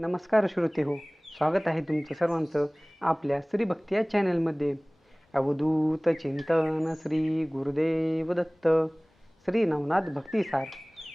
नमस्कार श्रोते हो स्वागत आहे तुमचं सर्वांचं आपल्या श्री भक्ती या चॅनलमध्ये. अवधूत चिंतन श्री गुरुदेव दत्त श्री नवनाथ भक्तिसार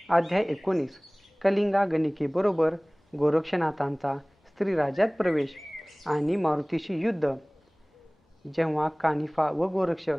अध्याय एकोणीस कलिंगा गणिकेबरोबर गोरक्षनाथांचा स्त्रीराज्यात प्रवेश आणि मारुतीशी युद्ध. जेव्हा कानिफा व गोरक्ष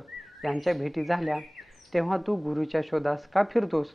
यांच्या भेटी झाल्या तेव्हा तू गुरुच्या शोधास का फिरतोस?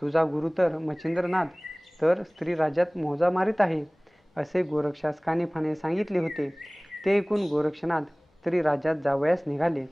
तुझा गुरु तर मच्छिंद्रनाथ तर स्त्रीराज्यात मोजा मारित आहे. असे गोरक्षास कानेफाने सांगितले होते. ते ऐकून गोरक्षनाथ तरी राज्यात जावयास निघाले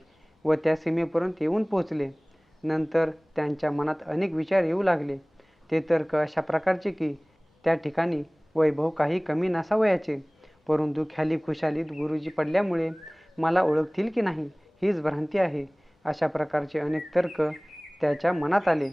व त्या सीमेपर्यंत येऊन पोहोचले. नंतर त्यांच्या मनात अनेक विचार येऊ लागले. ते तर्क अशा प्रकारचे की त्या ठिकाणी वैभव काही कमी नसावयाचे. परंतु ख्याली खुशालीत गुरुजी पडल्यामुळे मला ओळखतील की नाही हीच भ्रांती आहे अशा प्रकारचे अनेक तर्क त्याच्या मनात आले.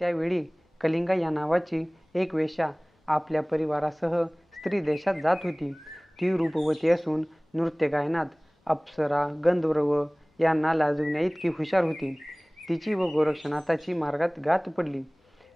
त्यावेळी कलिंगा या नावाची एक वेशा आपल्या परिवारासह स्त्री देशात जात होती. ती रूपवती असून नृत्य गायनात अप्सरा गंधर्व यांना लाजविण्या इतकी हुशार होती. तिची व गोरक्षनाथाची मार्गात गात पडली.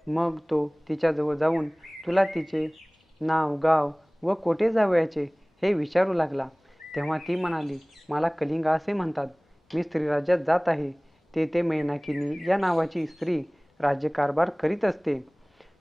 मग तो तिच्याजवळ जाऊन तुला तिचे नाव गाव व कोठे जावयाचे हे विचारू लागला. तेव्हा ती म्हणाली मला कलिंगा असे म्हणतात. मी स्त्रीराज्यात जात आहे. तेथे मैनाकिनी या नावाची स्त्री राज्यकारभार करीत असते.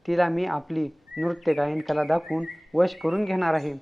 तिला मी आपली नृत्य गायन कला दाखवून वश करून घेणार आहे.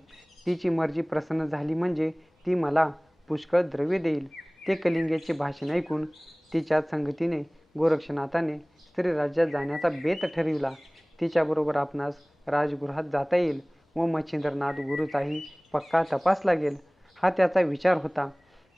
तिची मर्जी प्रसन्न झाली म्हणजे ती मला पुष्कळ द्रव्य देईल. ते कलिंगेचे भाषण ऐकून तिच्या संगतीने गोरक्षनाथाने स्त्रीराज्यात जाण्याचा बेत ठरविला. तिच्याबरोबर आपणास राजगृहात जाता येईल व मच्छिंद्रनाथ गुरुचाही पक्का तपास लागेल हा त्याचा विचार होता.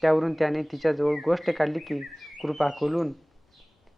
त्यावरून त्याने तिच्याजवळ गोष्ट काढली की कृपा खोलून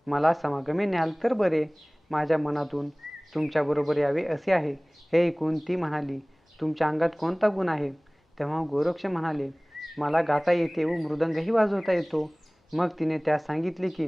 मला समागमे न्याल तर बरे. माझ्या मनातून तुमच्याबरोबर यावे असे आहे. हे ऐकून ती म्हणाली तुमच्या अंगात कोणता गुण आहे? तेव्हा गोरक्ष म्हणाले मला गाता येते व मृदंगही वाजवता येतो. मग तिने त्यास सांगितले की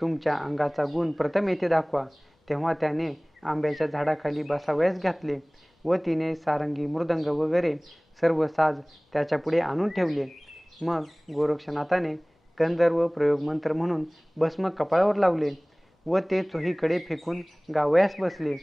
तुमच्या अंगाचा गुण प्रथम येथे दाखवा. तेव्हा त्याने आंब्याच्या झाडाखाली बसावयास घातले व तिने सारंगी मृदंग वगैरे सर्व साज त्याच्यापुढे आणून ठेवले. मग गोरक्षनाथाने गंधर्व प्रयोग मंत्र म्हणून भस्म कपाळावर लावले. व ते चोहीकडे फेकून गावयास बसले.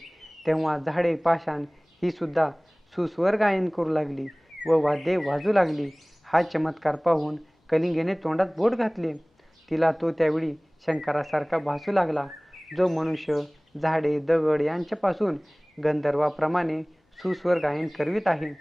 तेव्हा झाडे पाषाण ही सुद्धा सुस्वर गायन करू लागली व वाद्ये वाजू लागली. हा चमत्कार पाहून कलिंगेने तोंडात बोट घातले. तिला तो त्यावेळी शंकरासारखा भासू लागला. जो मनुष्य झाडे दगड यांच्यापासून गंधर्वाप्रमाणे सुस्वर गायन करवीत आहे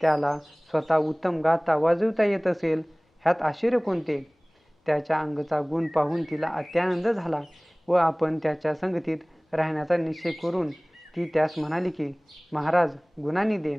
त्याला स्वतः उत्तम गाता वाजवता येत असेल ह्यात आश्चर्य कोणते? त्याच्या अंगचा गुण पाहून तिला अत्यानंद झाला. व आपण त्याच्या संगतीत राहण्याचा निश्चय करून ती त्यास म्हणाली की महाराज गुणानी दे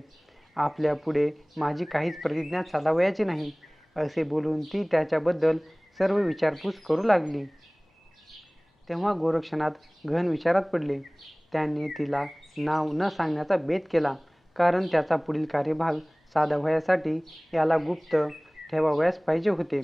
आपल्या पुढे माझी काहीच प्रतिज्ञा चालावयाची नाही. असे बोलून ती त्याच्याबद्दल सर्व विचारपूस करू लागली. तेव्हा गोरक्षनाथ घन विचारात पडले. त्यांनी तिला नाव न सांगण्याचा बेत केला कारण त्याचा पुढील कार्यभाग साधावयासाठी याला गुप्त ठेवावयास पाहिजे होते.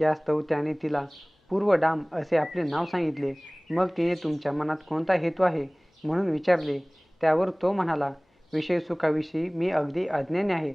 यास्तव त्याने तिला पूर्वडाम असे आपले नाव सांगितले. मग तिने तुमच्या मनात कोणता हेतू आहे? म्हणून विचारले. त्यावर तो म्हणाला विषय सुखाविषयी मी अगदी अज्ञानी आहे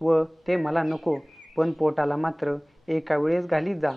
व ते मला नको पण पोटाला मात्र एका वेळेस घालीत जा.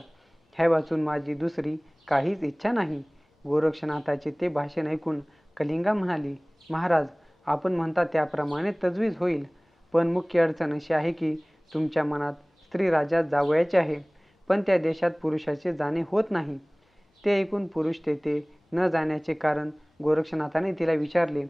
ह्या वाचून माझी दुसरी काहीच इच्छा नाही. गोरक्षनाथाचे ते भाषण ऐकून कलिंगा म्हणाली महाराज आपण म्हणता त्याप्रमाणे तजवीज होईल पण मुख्य अडचण अशी आहे की तुमच्या मनात स्त्री राजा जावयाचे आहे पण त्या देशात पुरुषाचे जाणे होत नाही. ते ऐकून पुरुष तेथे न जाण्याचे कारण गोरक्षनाथाने तिला विचारले.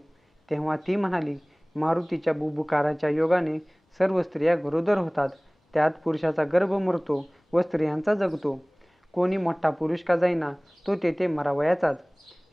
तेव्हा ती म्हणाली मारुतीच्या बुबुकाराच्या योगाने सर्व स्त्रिया गरोदर होतात. त्यात पुरुषाचा गर्भ मरतो व स्त्रियांचा जगतो. कोणी मोठा पुरुष का जाईना तो तेथे मरावयाचाच.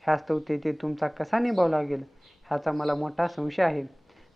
ह्यास्तव तेथे तुमचा कसा निभाव लागेल ह्याचा मला मोठा संशय आहे.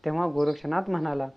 तेव्हा गोरक्षनाथ म्हणाला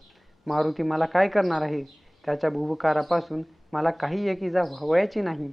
मारुती मला काय करणार आहे? त्याच्या बुबुकारापासून मला काही एक इजा व्हावयाची नाही.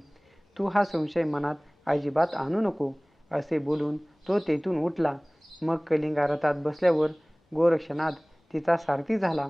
तू हा संशय मनात अजिबात आणू नको असे बोलून तो तेथून उठला. मग कलिंगा रथात बसल्यावर गोरक्षनाथ तिचा सारथी झाला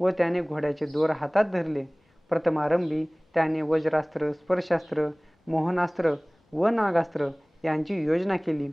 व त्याने घोड्याचे दोर हातात धरले. प्रथमारंभी त्याने वज्रास्त्र स्पर्शास्त्र मोहनास्त्र व नागास्त्र यांची योजना केली.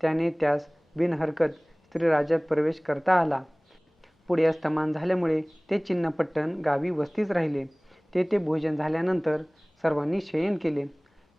त्याने त्यास बिनहरकत स्त्रीराज्यात प्रवेश करता आला. पुढे अस्तमान झाल्यामुळे ते चिन्नपट्टण गावी वस्तीच राहिले. तेथे भोजन झाल्यानंतर सर्वांनी शयन केले.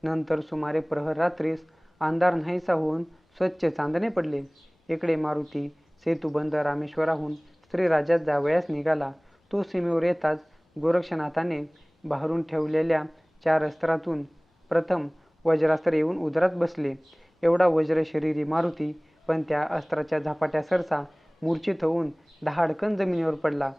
नंतर सुमारे प्रहर रात्रीस अंधार नाहीसा होऊन स्वच्छ चांदणे पडले. इकडे मारुती सेतुबंद रामेश्वराहून श्रीराजात जावयास निघाला. तो सीमेवर येताच गोरक्षनाथाने बाहेरून ठेवलेल्या चार अस्त्रातून प्रथम वज्रास्त्र येऊन उदरात बसले. एवढा वज्र शरीरी मारुती पण त्या अस्त्राच्या झपाट्या सरसा मूर्छित होऊन दहाडकन जमिनीवर पडला.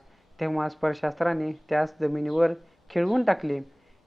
तेव्हा स्पर्शास्त्राने त्यास जमिनीवर खिळवून टाकले.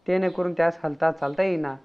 करून त्यास हलता चालता येईना.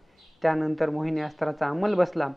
त्यानंतर मोहिनी अस्त्राचा अंमल बसला.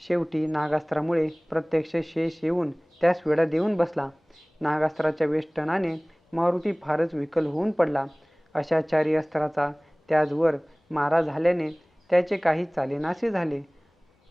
शेवटी नागास्त्रामुळे प्रत्यक्ष शेष येऊन त्यास वेढा देऊन बसला. नागास्त्राच्या वेष्टनाने मारुती फारच विकल होऊन पडला. अशा चारी अस्त्राचा त्याचवर मारा झाल्याने त्याचे काही चालेनासे झाले.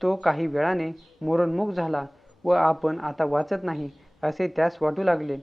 तो काही वेळाने मोरणमुख झाला व आपण आता वाचत नाही असे त्यास वाटू लागले.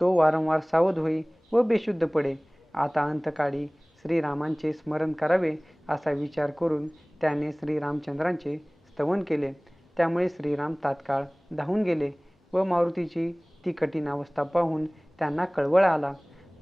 तो वारंवार सावध होई व बेशुद्ध पडे. आता अंतकाळी श्रीरामांचे स्मरण करावे असा विचार करून त्याने श्रीरामचंद्रांचे स्तवन केले. त्यामुळे श्रीराम तात्काळ धावून गेले व मारुतीची ती कठीण अवस्था पाहून त्यांना कळवळ आला.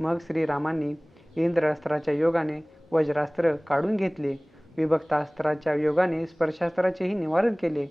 मग श्रीरामांनी इंद्रअस्त्राच्या योगाने वज्रास्त्र काढून घेतले. विभक्तास्त्राच्या योगाने स्पर्शास्त्राचेही निवारण केले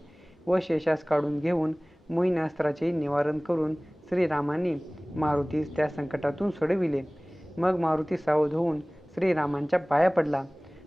व शेषास काढून घेऊन मोहिनी अस्त्राचेही निवारण करून श्रीरामांनी मारुतीस त्या संकटातून सोडविले. मग मारुती सावध होऊन श्रीरामांच्या पाया पडला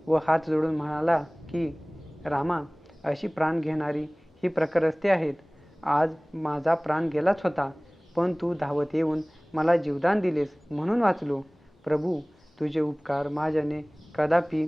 व हात जोडून म्हणाला की रामा अशी प्राण घेणारी ही प्रकरस्ते आहेत. आज माझा प्राण गेलाच होता पण तू धावत येऊन मला जीवदान दिलेस म्हणून वाचलो. प्रभू तुझे उपकार माझ्याने कदापि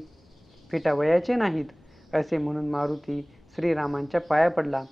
फिटावयाचे नाहीत असे म्हणून मारुती श्रीरामांच्या पाया पडला.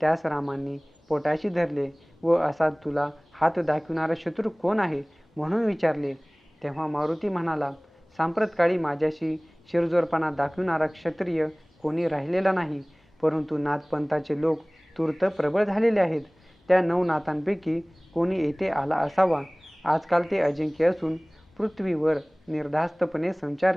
त्यास रामांनी पोटाशी धरले व असा तुला हात दाखविणारा शत्रू कोण आहे? म्हणून विचारले. तेव्हा मारुती म्हणाला सांप्रतकाळी माझ्याशी शिरजोरपणा दाखविणारा क्षत्रिय कोणी राहिलेला नाही परंतु नाथपंथाचे लोक तूर्त प्रबळ झालेले आहेत. त्या नऊ नाथांपैकी कोणी येथे आला असावा. आजकाल ते अजिंक्य असून पृथ्वीवर निर्धास्तपणे संचार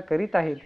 करीत आहेत.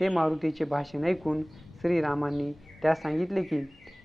ते मारुतीचे भाषण ऐकून श्रीरामांनी त्या सांगितले की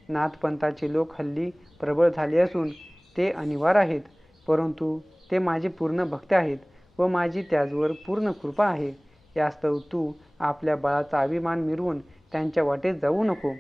नाथपंथाचे लोक हल्ली प्रबळ झाले असून ते अनिवार्य आहेत परंतु ते माझे पूर्ण भक्त आहेत व माझी त्याचवर पूर्ण कृपा आहे. यास्तव तू आपल्या बाळाचा अभिमान मिरवून त्यांच्या वाटेत जाऊ नको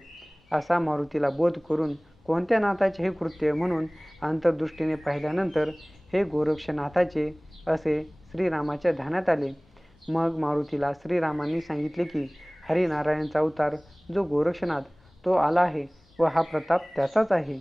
असा मारुतीला बोध करून कोणत्या नाथाचे हे कृत्य म्हणून अंतर्दृष्टीने पाहिल्यानंतर हे गोरक्षनाथाचे असे श्रीरामाच्या ध्यानात आले. मग मारुतीला श्रीरामांनी सांगितले की हरिनारायणचा अवतार जो गोरक्षनाथ तो आला आहे व हा प्रताप त्याचाच आहे.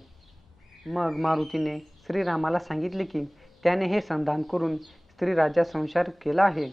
मग मारुतीने श्रीरामाला सांगितले की त्याने हे संधान करून स्त्रीराजा संसार केला आहे.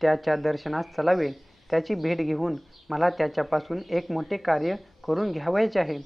त्याच्या दर्शनास चलावे. त्याची भेट घेऊन मला त्याच्यापासून एक मोठे कार्य करून घ्यावायचे आहे.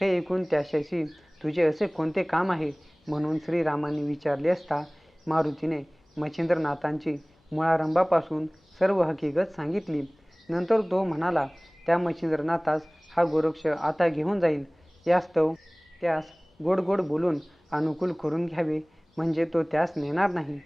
हे ऐकून त्याच्याशी तुझे असे कोणते काम आहे? म्हणून श्रीरामांनी विचारले असता मारुतीने मच्छिंद्रनाथांची मुळारंभापासून सर्व हकीकत सांगितली. नंतर तो म्हणाला त्या मच्छिंद्रनाथास हा गोरक्ष आता घेऊन जाईल. यास्तव त्यास गोड गोड बोलून अनुकूल करून घ्यावे. म्हणजे तो त्यास नेणार नाही.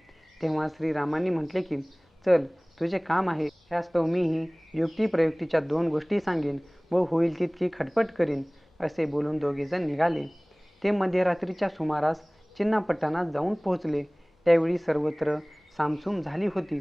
तेव्हा श्रीरामांनी म्हटले की चल तुझे काम आहे ह्यास्तव मीही युक्तिप्रयुक्तीच्या दोन गोष्टी सांगेन व होईल तितकी खटपट करीन असे बोलून दोघेजण निघाले. ते मध्यरात्रीच्या सुमारास चिन्नापट्टणात जाऊन पोहोचले. त्यावेळी सर्वत्र सामसूम झाली होती.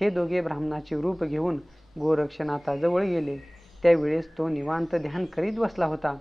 हे दोघे ब्राह्मणाचे रूप घेऊन गोरक्षनाथाजवळ गेले. त्यावेळेस तो निवांत ध्यान करीत बसला होता.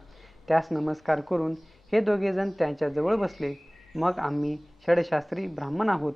त्यास नमस्कार करून हे दोघेजण त्यांच्याजवळ बसले. मग आम्ही षडशास्त्री ब्राह्मण आहोत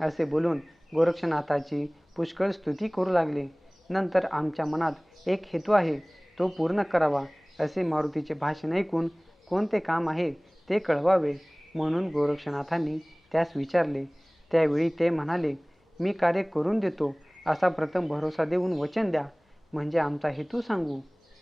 असे बोलून गोरक्षनाथाची पुष्कळ स्तुती करू लागले. नंतर आमच्या मनात एक हेतू आहे तो पूर्ण करावा असे मारुतीचे भाषण ऐकून कोणते काम आहे ते कळवावे म्हणून गोरक्षनाथांनी त्यास विचारले. त्यावेळी ते म्हणाले मी कार्य करून देतो असा प्रथम भरोसा देऊन वचन द्या. म्हणजे आमचा हेतू सांगू.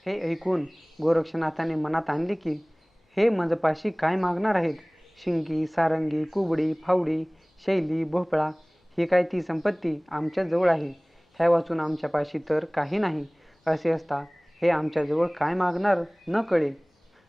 हे ऐकून गोरक्षनाथाने मनात आणले की हे मजपाशी काय मागणार आहेत? शिंगी सारंगी कुबडी फावडी शैली भोपळा ही काय ती संपत्ती आमच्याजवळ आहे? ह्या वाचून आमच्यापाशी तर काही नाही. असे असता हे आमच्याजवळ काय मागणार न कळे.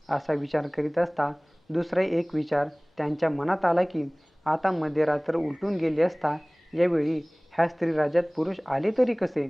असा विचार करीत असता दुसरा एक विचार त्यांच्या मनात आला की आता मध्यरात्र उलटून गेले असता यावेळी ह्या स्त्री राज्यात पुरुष आले तरी कसे?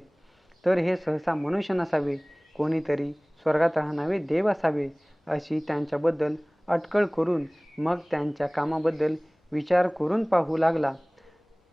तर हे सहसा मनुष्य नसावे. कोणीतरी स्वर्गात राहणावे देव असावे अशी त्यांच्याबद्दल अटकळ करून मग त्यांच्या कामाबद्दल विचार करून पाहू लागला.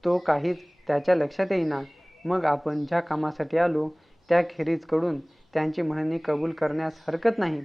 तो काहीच त्याच्या लक्षात येईना. मग आपण ज्या कामासाठी आलो त्या खेरीजकडून त्यांची म्हणणी कबूल करण्यास हरकत नाही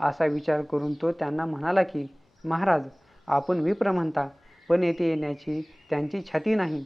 असा विचार करून तो त्यांना म्हणाला की महाराज आपण विप्र म्हणता पण येथे येण्याची त्यांची छाती नाही.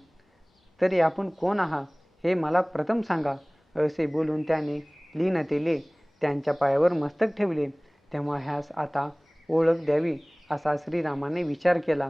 तरी आपण कोण आहात हे मला प्रथम सांगा. असे बोलून त्याने लीनतेले त्यांच्या पायावर मस्तक ठेवले. तेव्हा ह्यास आता ओळख द्यावी असा श्रीरामाने विचार केला.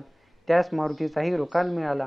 त्यास मारुतीचाही रोकाल मिळाला.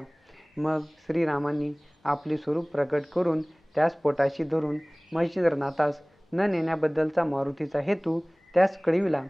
मग श्रीरामांनी आपले स्वरूप प्रकट करून त्यास पोटाशी धरून महिषींद्रनाथास न नेण्याबद्दलचा मारुतीचा हेतू त्यास कळविला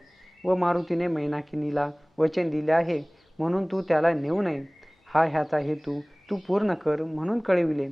व मारुतीने मैनाकिनीला वचन दिले आहे. म्हणून तू त्याला नेऊ नये. हा ह्याचा हेतू तू पूर्ण कर म्हणून कळविले.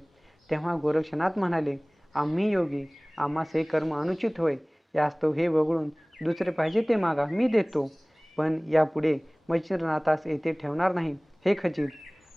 तेव्हा गोरक्षनाथ म्हणाले आम्ही योगी. आम्हास हे कर्म अनुचित होय. यास्तव हे वगळून दुसरे पाहिजे ते मागा. मी देतो. पण यापुढे मैचिंद्रनाथास येथे ठेवणार नाही. हे खचित.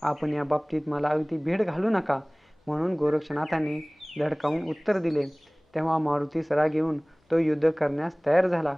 आपण या बाबतीत मला अगदी भेट घालू नका म्हणून गोरक्षनाथाने धडकावून उत्तर दिले. तेव्हा मारुती सरा घेऊन तो युद्ध करण्यास तयार झाला.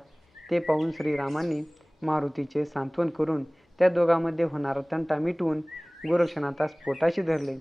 ते पाहून श्रीरामांनी मारुतीचे सांत्वन करून त्या दोघांमध्ये होणारा तंटा मिटवून गोरक्षनाथास पोटाशी धरले.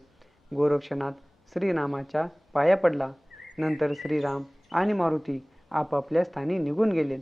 गोरक्षनाथ श्रीरामाच्या पाया पडला. नंतर श्रीराम आणि मारुती आपापल्या स्थानी निघून गेले.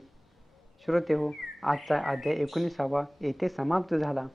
श्रोते हो आजचा अध्याय एकोणीसावा येथे समाप्त झाला.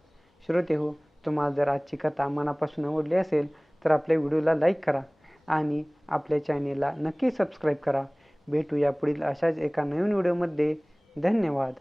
श्रोते हो तुम्हाला जर आजची कथा मनापासून आवडली असेल तर आपल्या व्हिडिओला लाईक करा आणि आपल्या चॅनेलला नक्की सबस्क्राईब करा. भेटूया पुढील अशाच एका नवीन व्हिडिओमध्ये. धन्यवाद.